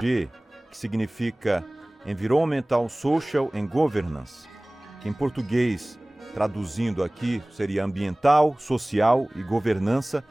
G, que significa Environmental, Social and Governance, que em português, traduzindo aqui, seria ambiental, social e governança.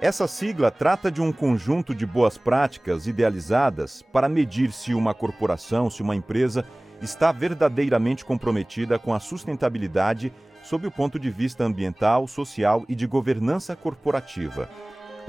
Essa sigla trata de um conjunto de boas práticas idealizadas para medir se uma corporação, se uma empresa está verdadeiramente comprometida com a sustentabilidade sob o ponto de vista ambiental, social e de governança corporativa.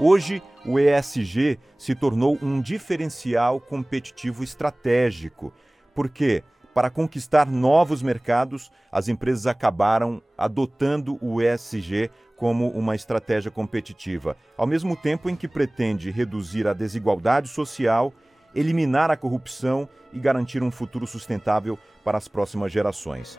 Hoje, o ESG se tornou um diferencial competitivo estratégico, porque, para conquistar novos mercados, as empresas acabaram adotando o ESG como uma estratégia competitiva, ao mesmo tempo em que pretende reduzir a desigualdade social, eliminar a corrupção e garantir um futuro sustentável para as próximas gerações.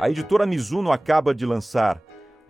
A editora Mizuno acaba de lançar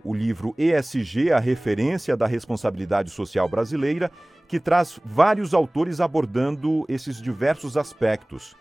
o livro ESG, a referência da responsabilidade social brasileira, que traz vários autores abordando esses diversos aspectos.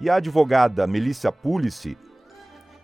E a advogada Melissa Pulici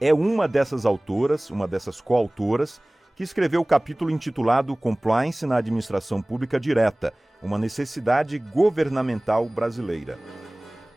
é uma dessas autoras, uma dessas coautoras, que escreveu o capítulo intitulado Compliance na Administração Pública Direta, uma necessidade governamental brasileira.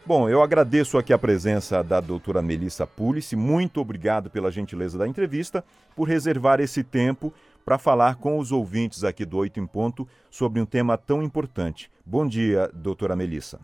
Bom, eu agradeço aqui a presença da doutora Melissa Pulice. Muito obrigado pela gentileza da entrevista, por reservar esse tempo para falar com os ouvintes aqui do Oito em Ponto sobre um tema tão importante. Bom dia, doutora Melissa.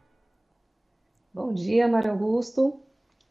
Bom dia, Mário Augusto.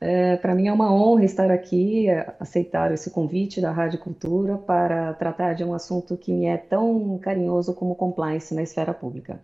É, para mim é uma honra estar aqui, é, aceitar esse convite da Rádio Cultura para tratar de um assunto que me é tão carinhoso como compliance na esfera pública.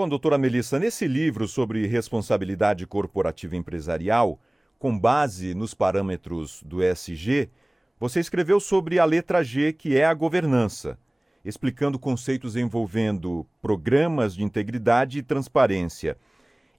Bom, doutora Melissa, nesse livro sobre responsabilidade corporativa empresarial, com base nos parâmetros do ESG, você escreveu sobre a letra G, que é a governança, explicando conceitos envolvendo programas de integridade e transparência.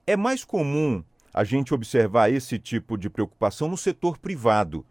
É mais comum a gente observar esse tipo de preocupação no setor privado.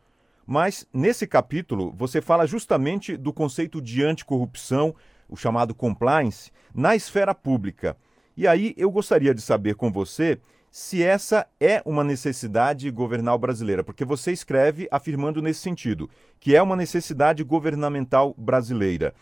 Mas, nesse capítulo, você fala justamente do conceito de anticorrupção, o chamado compliance, na esfera pública. E aí eu gostaria de saber com você se essa é uma necessidade governal brasileira, porque você escreve afirmando nesse sentido, que é uma necessidade governamental brasileira.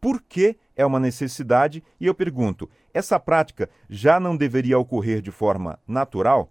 Por que é uma necessidade? E eu pergunto, essa prática já não deveria ocorrer de forma natural?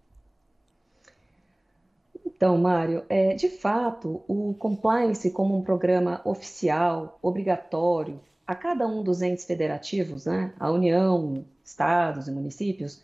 Então, Mário, é, de fato, o compliance como um programa oficial, obrigatório, a cada um dos entes federativos, né, a União, estados e municípios,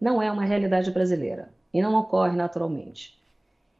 não é uma realidade brasileira e não ocorre naturalmente.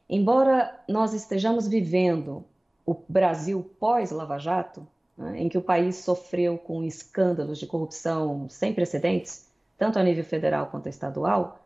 Embora nós estejamos vivendo o Brasil pós-Lava Jato, né, em que o país sofreu com escândalos de corrupção sem precedentes, tanto a nível federal quanto estadual,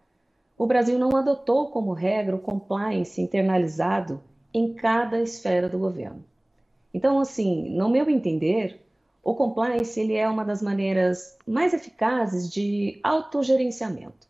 o Brasil não adotou como regra o compliance internalizado em cada esfera do governo. Então, assim, no meu entender, o compliance ele é uma das maneiras mais eficazes de autogerenciamento.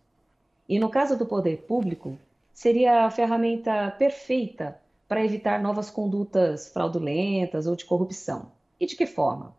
E no caso do poder público, seria a ferramenta perfeita para evitar novas condutas fraudulentas ou de corrupção. E de que forma?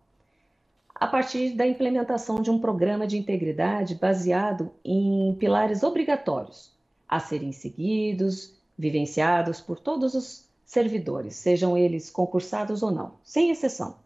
A partir da implementação de um programa de integridade baseado em pilares obrigatórios a serem seguidos, vivenciados por todos os servidores, sejam eles concursados ou não, sem exceção.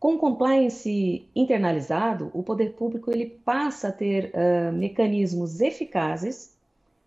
Com compliance internalizado, o poder público ele passa a ter uh, mecanismos eficazes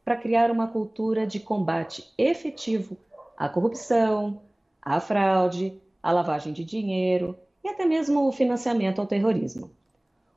para criar uma cultura de combate efetivo à corrupção, à fraude, à lavagem de dinheiro e até mesmo o financiamento ao terrorismo.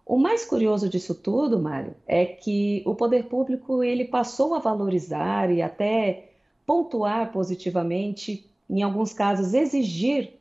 O mais curioso disso tudo, Mário, é que o poder público ele passou a valorizar e até pontuar positivamente, em alguns casos exigir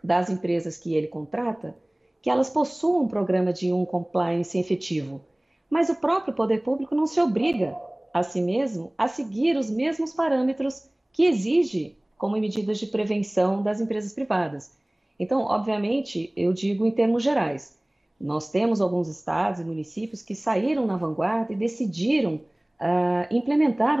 das empresas que ele contrata que elas possuam um programa de um compliance efetivo. Mas o próprio poder público não se obriga a si mesmo a seguir os mesmos parâmetros que exige como medidas de prevenção das empresas privadas. Então, obviamente, eu digo em termos gerais. Nós temos alguns estados e municípios que saíram na vanguarda e decidiram uh, implementar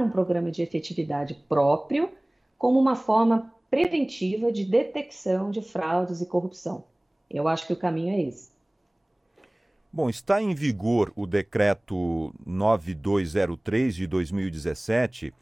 um programa de efetividade próprio como uma forma preventiva de detecção de fraudes e corrupção. Eu acho que o caminho é esse. Bom, está em vigor o decreto 9203 de 2017,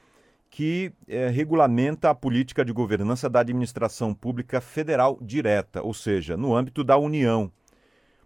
que é, regulamenta a política de governança da administração pública federal direta, ou seja, no âmbito da União.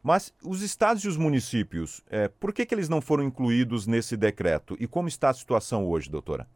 Mas os estados e os municípios, é, por que, que eles não foram incluídos nesse decreto? E como está a situação hoje, doutora?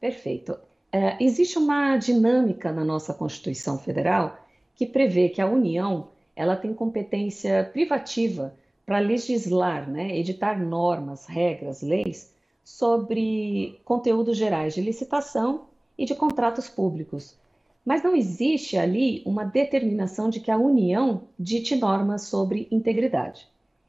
Perfeito. É, existe uma dinâmica na nossa Constituição Federal que prevê que a União ela tem competência privativa para legislar, né, editar normas, regras, leis sobre conteúdos gerais de licitação e de contratos públicos. Mas não existe ali uma determinação de que a União dite normas sobre integridade.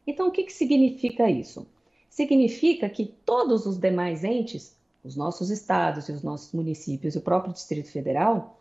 Então, o que, que significa isso? Significa que todos os demais entes, os nossos estados e os nossos municípios e o próprio Distrito Federal,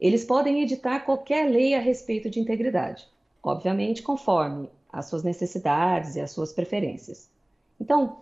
eles podem editar qualquer lei a respeito de integridade, obviamente conforme as suas necessidades e as suas preferências. Então,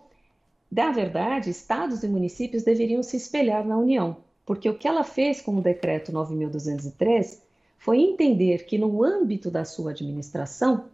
da verdade, estados e municípios deveriam se espelhar na União, porque o que ela fez com o decreto 9203 foi entender que no âmbito da sua administração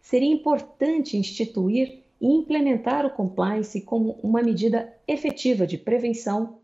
seria importante instituir e implementar o compliance como uma medida efetiva de prevenção,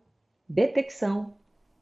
detecção,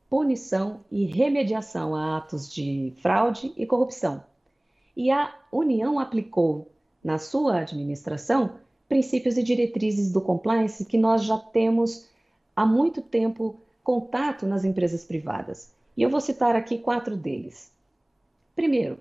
punição e remediação a atos de fraude e corrupção. E a União aplicou na sua administração princípios e diretrizes do compliance que nós já temos há muito tempo contato nas empresas privadas. E eu vou citar aqui quatro deles. Primeiro,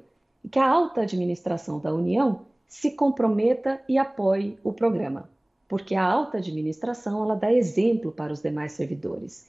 que a alta administração da União se comprometa e apoie o programa, porque a alta administração ela dá exemplo para os demais servidores.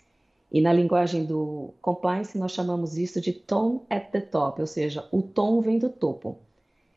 E na linguagem do compliance nós chamamos isso de tom at the top, ou seja, o tom vem do topo.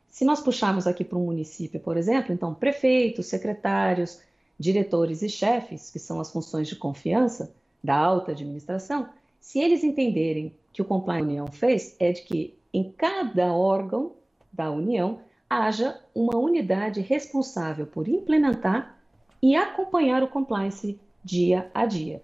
Se nós puxarmos aqui para um município, por exemplo, então prefeitos, secretários, diretores e chefes, que são as funções de confiança, da alta administração, se eles entenderem que o Compliance União fez, é de que em cada órgão da União haja uma unidade responsável por implementar e acompanhar o compliance dia a dia.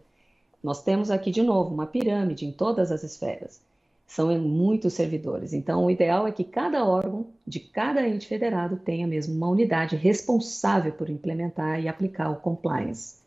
Nós temos aqui de novo uma pirâmide em todas as esferas. São muitos servidores. Então, o ideal é que cada órgão de cada ente federado tenha mesmo uma unidade responsável por implementar e aplicar o compliance.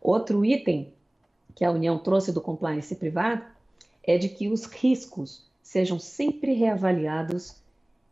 Outro item que a União trouxe do compliance privado é de que os riscos sejam sempre reavaliados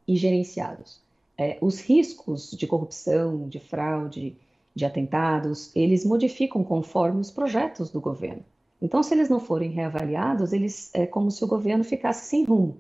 e gerenciados. É, os riscos de corrupção, de fraude, de atentados, eles modificam conforme os projetos do governo. Então, se eles não forem reavaliados, eles é como se o governo ficasse sem rumo.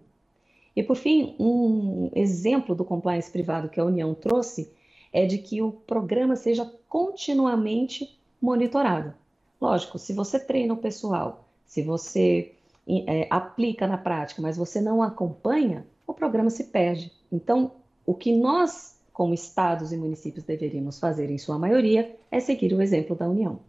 E por fim, um exemplo do compliance privado que a União trouxe é de que o programa seja continuamente monitorado. Lógico, se você treina o pessoal, se você é, aplica na prática, mas você não acompanha, o programa se perde. Então, o que nós, como estados e municípios, deveríamos fazer, em sua maioria, é seguir o exemplo da União.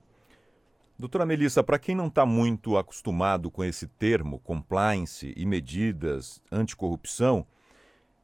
Doutora Melissa, para quem não está muito acostumado com esse termo, compliance e medidas anticorrupção,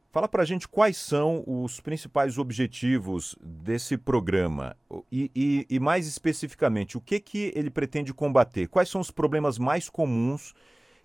Fala para a gente quais são os principais objetivos desse programa e, e, e, mais especificamente, o que, que ele pretende combater? Quais são os problemas mais comuns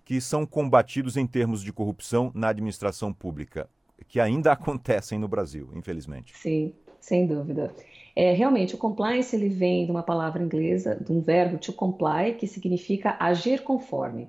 que são combatidos em termos de corrupção na administração pública, que ainda acontecem no Brasil, infelizmente? Sim, sem dúvida. É, realmente, o compliance ele vem de uma palavra inglesa, de um verbo to comply, que significa agir conforme.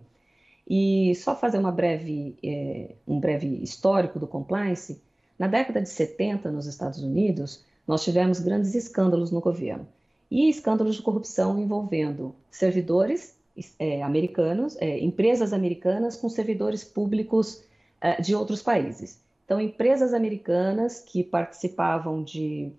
E só fazer uma breve, é, um breve histórico do compliance, na década de 70, nos Estados Unidos, nós tivemos grandes escândalos no governo. E escândalos de corrupção envolvendo servidores é, americanos, é, empresas americanas com servidores públicos é, de outros países. Então, empresas americanas que participavam de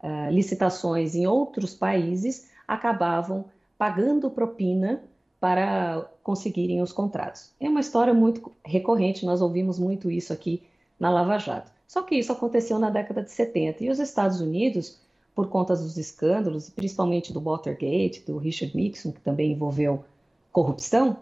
é, licitações em outros países acabavam pagando propina para conseguirem os contratos. É uma história muito recorrente, nós ouvimos muito isso aqui na Lava Jato. Só que isso aconteceu na década de 70 e os Estados Unidos, por conta dos escândalos, principalmente do Watergate, do Richard Nixon, que também envolveu corrupção,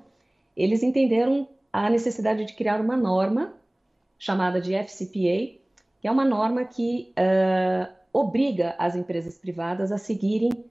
eles entenderam a necessidade de criar uma norma chamada de FCPA, que é uma norma que uh, obriga as empresas privadas a seguirem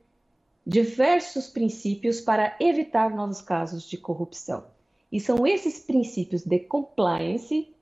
diversos princípios para evitar novos casos de corrupção. E são esses princípios de compliance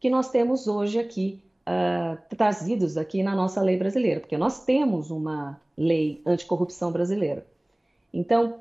que nós temos hoje aqui uh, trazidos aqui na nossa lei brasileira, porque nós temos uma lei anticorrupção brasileira. Então,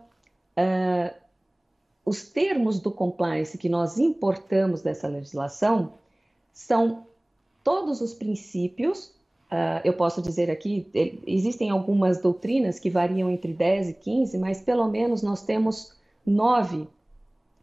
uh, os termos do compliance que nós importamos dessa legislação são todos os princípios uh, eu posso dizer aqui, existem algumas doutrinas que variam entre 10 e 15, mas pelo menos nós temos nove,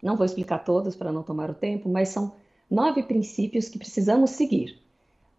não vou explicar todas para não tomar o tempo, mas são nove princípios que precisamos seguir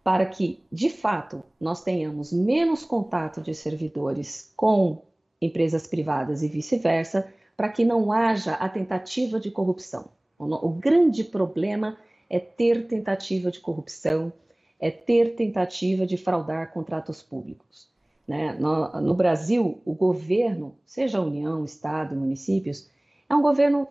para que, de fato, nós tenhamos menos contato de servidores com empresas privadas e vice-versa, para que não haja a tentativa de corrupção. O, grande problema é ter tentativa de corrupção, é ter tentativa de fraudar contratos públicos. Né? No, no, Brasil, o governo, seja a União, Estado, municípios, é um governo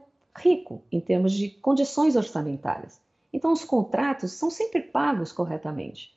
rico em termos de condições orçamentárias. Então, os contratos são sempre pagos corretamente.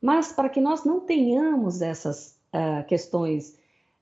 Mas para que nós não tenhamos essas uh, questões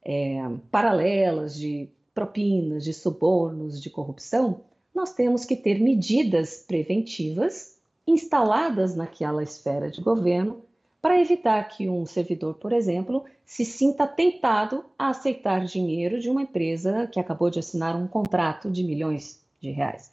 é, paralelas de propinas, de subornos, de corrupção, nós temos que ter medidas preventivas instaladas naquela esfera de governo para evitar que um servidor, por exemplo, se sinta tentado a aceitar dinheiro de uma empresa que acabou de assinar um contrato de milhões de reais.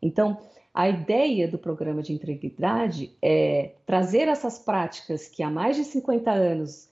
Então, a ideia do programa de integridade é trazer essas práticas que há mais de 50 anos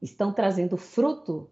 estão trazendo fruto,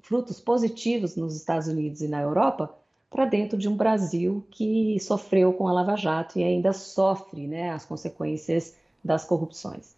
frutos positivos nos Estados Unidos e na Europa para dentro de um Brasil que sofreu com a Lava Jato e ainda sofre né, as consequências das corrupções.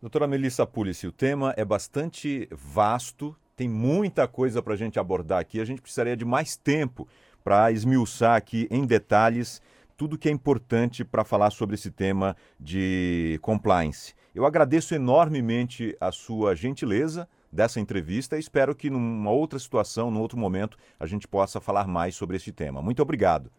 Doutora Melissa Pulici, o tema é bastante vasto, tem muita coisa para a gente abordar aqui. A gente precisaria de mais tempo para esmiuçar aqui em detalhes tudo que é importante para falar sobre esse tema de compliance. Eu agradeço enormemente a sua gentileza dessa entrevista e espero que numa outra situação, num outro momento, a gente possa falar mais sobre esse tema. Muito obrigado.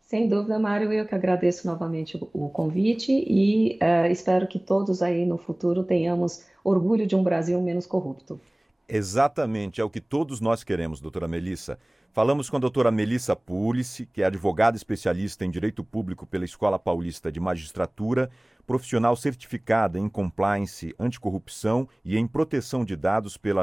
Sem dúvida, Mário, eu que agradeço novamente o convite e uh, espero que todos aí no futuro tenhamos orgulho de um Brasil menos corrupto. Exatamente, é o que todos nós queremos, doutora Melissa. Falamos com a doutora Melissa Pulice, que é advogada especialista em Direito Público pela Escola Paulista de Magistratura, profissional certificada em Compliance Anticorrupção e em Proteção de Dados pela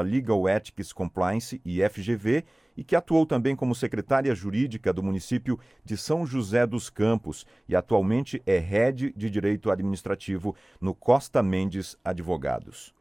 Legal Ethics Compliance e FGV, e que atuou também como secretária jurídica do município de São José dos Campos e atualmente é head de Direito Administrativo no Costa Mendes Advogados.